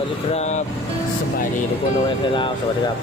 วัสดีครับสบายดีทุกคนในเทลาวสวัสดีครับ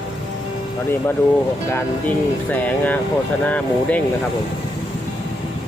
ตอนนี้มาดูการยิงแสงโฆษณาหมูเด้งนะครับผม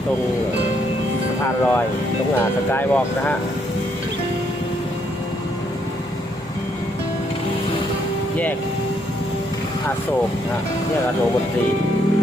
ตรงสะพานลอยตรงอ่าสกายวอล์กนะฮะแยกอาโศกนะฮะแยกอาโศกบนตรี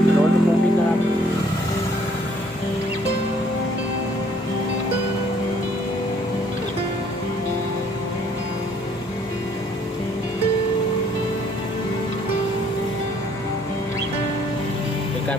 ถนนสุขุมวิทนะครับ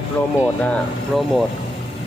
โปรโมทนะโปรโมท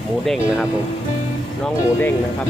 หมูเด้งนะครับผมน้องหมูเด้งนะครับ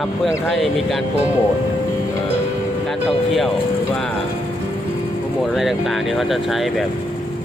นะครับเพื่อให้มีการโปรโมทการท่องเที่ยวหรือว่าโปรโมทอะไรต่างๆเนี่ยเขาจะใช้แบบ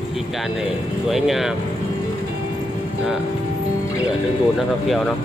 วิธีการเนี่ยสวยงามนะเพื่อดึงดูดนักท่องเที่ยวเนาะ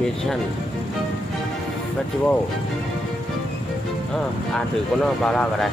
มิชั่นเฟสติวัลอ่าอ่านถือคนนอกบาร่าก็ได้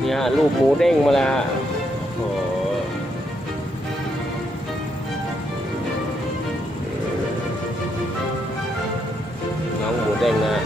เนี่ยรูปหมูเด้งมาแล้วฮะโอ้โหน้องหมูเด้งนะ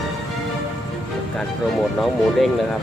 การโปรโมทน้องหมูเด้งนะครับ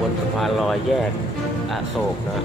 บนสะพานลอยแยกอโศกนะ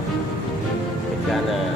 เป็นการเอ่อ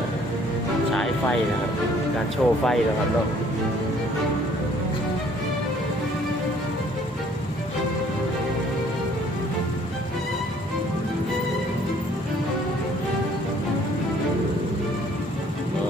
ฉายไฟนะครับ การโชว์ไฟนะครับเนาะโอ้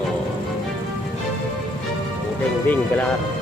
หมูเด้งวิ่งไปแล้ว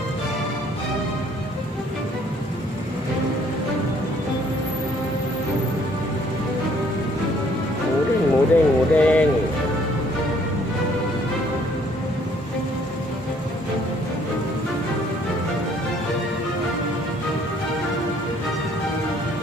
เด้งหมูเด้ง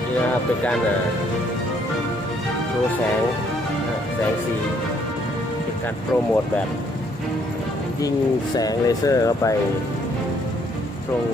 นี่นะครับเป็นการเอ่อโชว์แสงนะแสงสี เป็นการโปรโมทแบบ ยิงแสงเลเซอร์เข้าไปตรง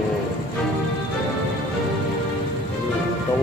ตรง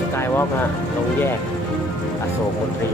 สกายวอล์กฮะตรงแยกอโศกมนตรี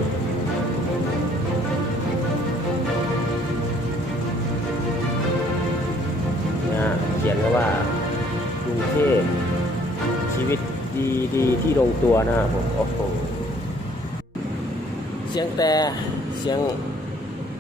ดีดีที่ลงตัวนะครับผมโอ้โหเสียงแต่เสียง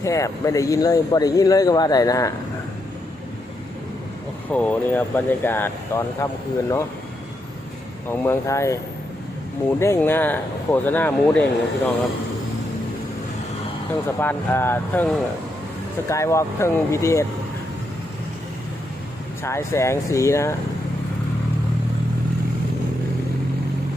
แทบไม่ได้ยินเลยบ่ได้ยินเลยก็ว่าได้นะฮะโอ้โหนี่ครับบรรยากาศตอนค่ำคืนเนาะของเมืองไทย หมูเด้งนะโฆษณาหมูเด้งพี่น้องครับเทิงสะพานอ่าเทิงสกายวอล์กเทิง BTS ฉายแสงสีนะฮะ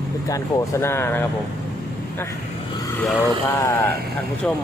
เป็น การโฆษณานะครับผมอะเดี๋ยวพาท่านผู้ชม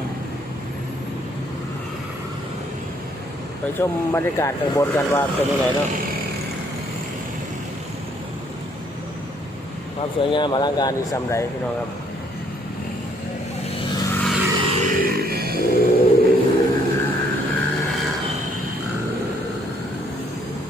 ไปชมบรรยากาศข้างบนกันว่าเป็นยังไงเนาะความสวยงามอลังการที่ซ้ำไรพี่น้องครับ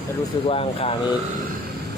จะรู้สึกว่าข้างๆนี้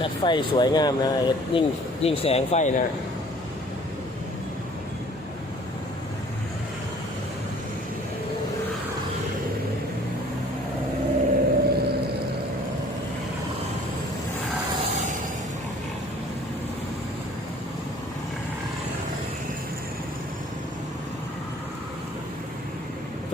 จัดไฟสวยงามนะยิ่งยิ่งแสงไฟนะ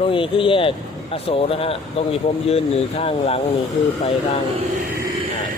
ตรงนี้คือแยกอโศกนะฮะ ตรงนี้ผมยืนอยู่ข้างหลังนี่คือไปทาง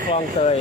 คลองเตย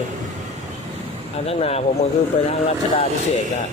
อันข้างหน้าผมก็คือไปทางรัชดาพิเศษนะ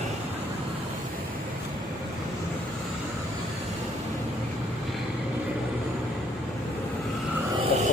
โอ้โห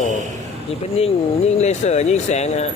นี่เป็นยิ่งยิ่งเลเซอร์ยิ่งแสงนะฮะ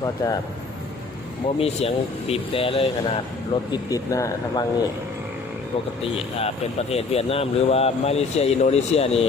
ก็จะโมมีเสียงบีบแต่เลยขนาดรถติดๆนะทางวังนี่ปกติอ่าเป็นประเทศเวียดนามหรือว่ามาเลเซีย อินโดนีเซียนี่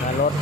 ถ้า รถ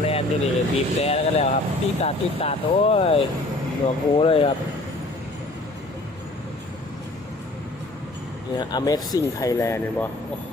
แลนด์อยู่นี่บีบแต่แล้วก็แล้วครับตีตาตีตาโอ้ยหนวกหูเลยครับเนี่ย Amazing Thailand เนี่ยบอโอ้โห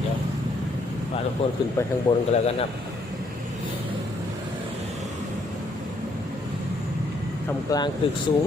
เดี๋ยว คนขึ้นไปข้างบนกันแล้วกันครับทำกลางตึกสูง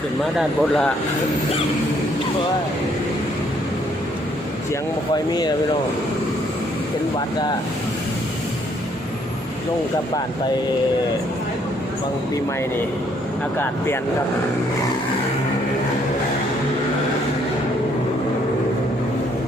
ขึ้นมาด้านบนละเสียงไม่ค่อยมีนะพี่น้อง เป็นวัดอะลงกลับบ้านไปฟังปีใหม่นี่ อากาศเปลี่ยนครับ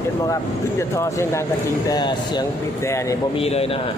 เห็นบอกครับถึงจะทอเสียงดังก็จริงแต่เสียงปิดแต่นี่บ่มีเลยนะฮะ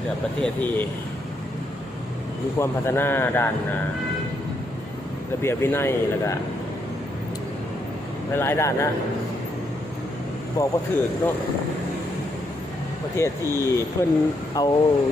เลือกประเทศที่มีความพัฒนาด้านระเบียบวินัยแล้วก็หลายๆด้านนะ บอกว่าถือเนาะประเทศที่เพิ่นเอา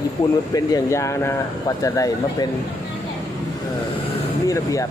ญี่ปุ่นมาเป็นอย่างยางนะกว่าจะได้มาเป็นเอ่อมีระเบียบ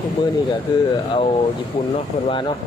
ทุกมือนี่ก็คือเอาญี่ปุ่นเนาะเพิ่นว่าเนาะ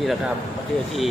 นี่แหละครับประเทศที่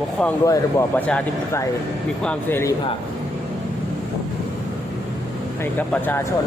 ปกครองด้วยระบอบประชาธิปไตยมีความเสรีภาพ ให้กับประชาชน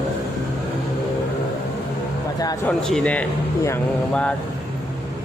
ประชาชนชี้แนะอย่างว่า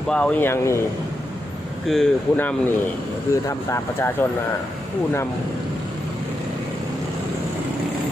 เบาอย่างนี่คือผู้นำนี่คือทำตามประชาชนนะผู้น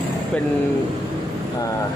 ำเป็นอ่า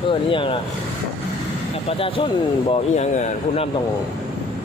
เออนี่อย่างอะ ประชาชนบอกอีหยังอะผู้นำต้อง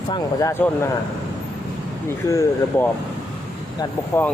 ฟังประชาชนนะฮะนี่คือระบอบการปกครอง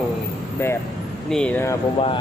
แบบนี่นะครับผมว่า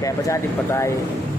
แบบประชาธิปไตย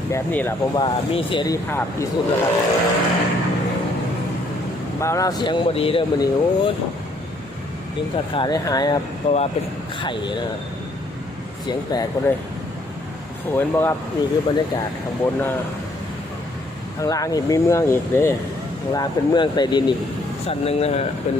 แบบนี้แหละผมว่ามีเสรีภาพที่สุดแล้วครับบ่าวเล่าเสียงบดีเด้อมันนี้โอ้ยิงขาดขาดได้หายครับเพราะว่าเป็นไข่นะเสียงแตกก็เลยโหเห็นบ่ครับนี่คือบรรยากาศข้างบนนะ ข้างล่างนี่มีเมืองอีกเด้ข้างล่างเป็นเมืองใต้ดินอีกสั้นหนึ่งนะฮะเป็น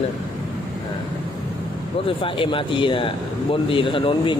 รถไฟฟ้า MRT นะบนดีถนนวิ่ง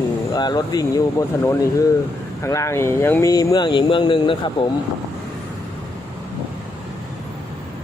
รถวิ่งอยู่บนถนนนี่คือข้างล่างนี่ยังมีเมืองอีกเมืองหนึ่งนะครับผม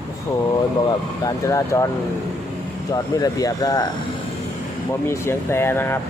โอ้โหบอกกับการจราจรจอดไมีระเบียบแล้วบ่มีเสียงแต่นะครับ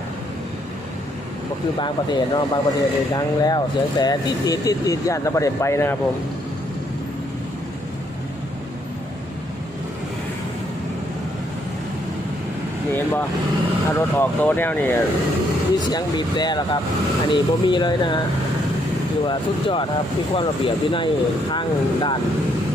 ก็คือบางประเทศเนาะบางประเทศนี่ดังแล้ว เสียงแต่ติดติดติดติดย่านจะประเด็ไปนะครับผม นี่เห็นบ่ถ้ารถออกโตแนวนี่มีเสียงบีบแต่แล้วครับ อันนี้บ่มีเลยนะฮะคือว่าสุดยอดครับมีความระเบียบวินัยทางด้าน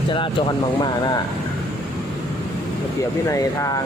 จราจรมากๆนะฮะระเบียบวินัยทาง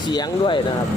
เสียงด้วยนะครับ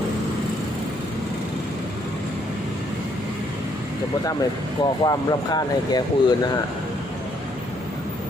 จะบ่ทำให้ก่อความรำคาญให้แก่ผู้อื่นนะฮะ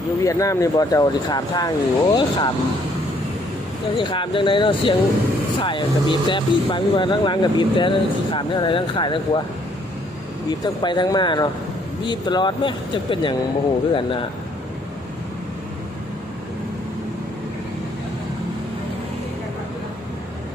อยู่เวียดนามนี่บ่เจ้าสิขามทางนี่โอ้ขามจังสิขามจังไดเนาะเสียง่ายก็บีบแต่บีบไปบีบมาทั้งหลังกับบีบแต่สิขามนี่อะไรทั้งข่ายทั้งขัวบีบทั้งไปทั้งมาเนาะบีบตลอดไหมจะเป็นอย่างโมโหคือกันนะฮะ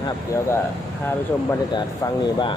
ครับเดี๋ยวก็พาไปชมบรรยากาศฟังนี่บ้าง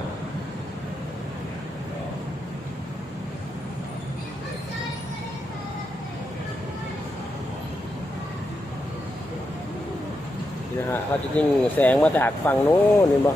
นะฮะเขาจะยิงแสงมาจากฝั่งโน้นนี่บ่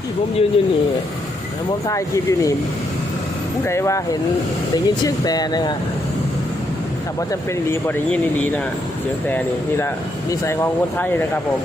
ที่ผมยืนอยู่นี่แล้วผมถ่ายคลิปอยู่นี่ผู้ใดว่าเห็นได้ยินเสียงแต่นะฮะถ้าว่าจำเป็นดีบ่ได้ยินดีนะเสียงแต่นี่นี่ละนิสัยของคนไทยนะครับผม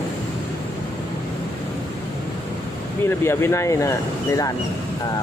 มีระเบียบวินัยนะในด้าน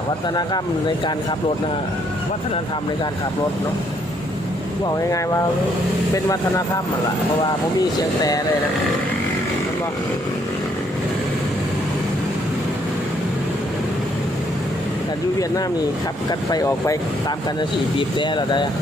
วัฒนธรรมในการขับรถนะวัฒนธรรมในการขับรถเนาะ บอกง่ายๆว่าเป็นวัฒนธรรมมันละเพราะว่าผมมีเสียงแต่เลยนะมันบอกแต่ยูเวียดนามนี่ขับกันไปออกไปตามกันนะสิบีบแต่เราได้อะ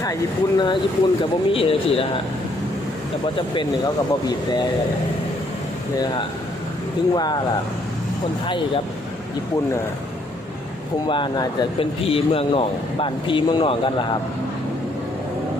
คล้ายญี่ปุ่นนะญี่ปุ่นกับบ่มีเอสินะฮะแต่พอจะเป็นเนี่ยเขากับบ่บีบแต่เลยนี่นะฮะถึงว่าล่ะ คนไทยครับ ญี่ปุ่นน่ะผมว่าน่าจะเป็นพีเมืองหนองบ้านพีเมืองหนองกันล่ะครับ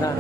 นะ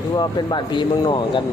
คือว่าเป็นบ้านพีเมืองหนองกัน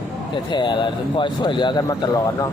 แท้ๆแล้วคอยช่วยเหลือกันมาตลอดเนาะ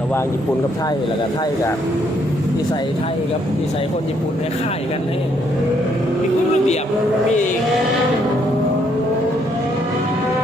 ระหว่างญี่ปุ่นกับไทยแล้วก็ไทยกับนิสัยไทยกับนิสัยคนญี่ปุ่นคล้ายๆกันเลยมีความระเบียบมี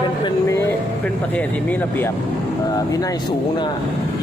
เป็นเป็นมีเป็นประเทศที่มีระเบียบอ่อวินัยสูงนะ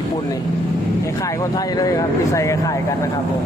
ญี่ปุ่นนี่คล้ายคนไทยเลยครับนิสัยคล้ายกันนะครับผม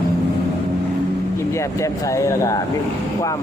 ยิ้มแยบแจ่มใสแล้วก็มีความ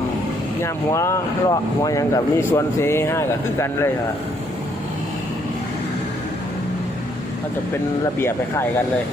งามหัวเราะหัวอยังกับมีส่วนเสห้ากับคือกันเลยครับก็จะเป็นระเบียบไปขายกันเลย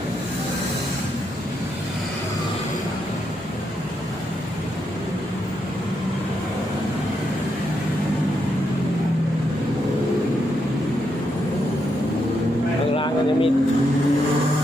ข้างล่างก็จะมี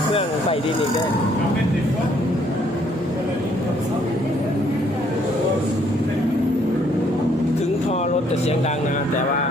เครื่องใส่ดินอีกด้วย ถึงทอรถจะเสียงดังนะ แต่ว่า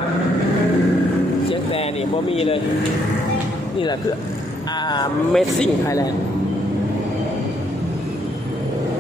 เสียงแต่นี่บ่มีเลย นี่แหละคือ Amazing Thailand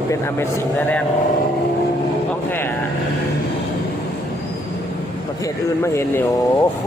เป็น Amazing Thailand ของแท้ประเทศอื่นมาเห็นเนี่ยโอ้โห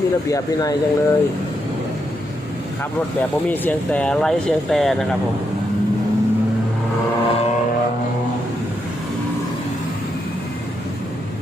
มีระเบียบวินัยจังเลย ขับรถแบบผมมีเสียงแต่ไร้เสียงแต่นะครับผม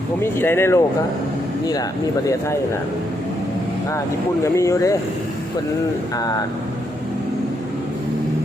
ผมมีที่ไหนในโลกครับนี่แหละมีประเทศไทยนะอ่าญี่ปุ่นก็มีอยู่เด้คนอ่า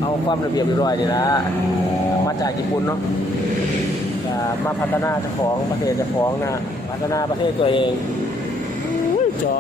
เอาความระเบียบเรียบร้อยนี่นะมาจากญี่ปุ่นเนาะมาพัฒนาเจ้าของประเทศเจ้าของนะพัฒนาประเทศตัวเองจอ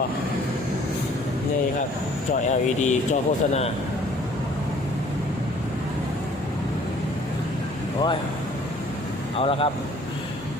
นี่ครับ จอ LED จอโฆษณา โอ้ย เอาละครับ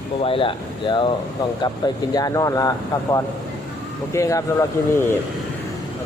บ่ไหวละเดี๋ยวต้องกลับไปกินยานอนละพักผ่อนโอเคครับสำหรับที่นี่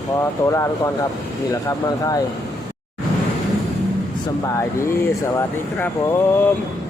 ขอตัวลาไปก่อนครับ นี่แหละครับเมืองไทยสบายดี สวัสดีครับผม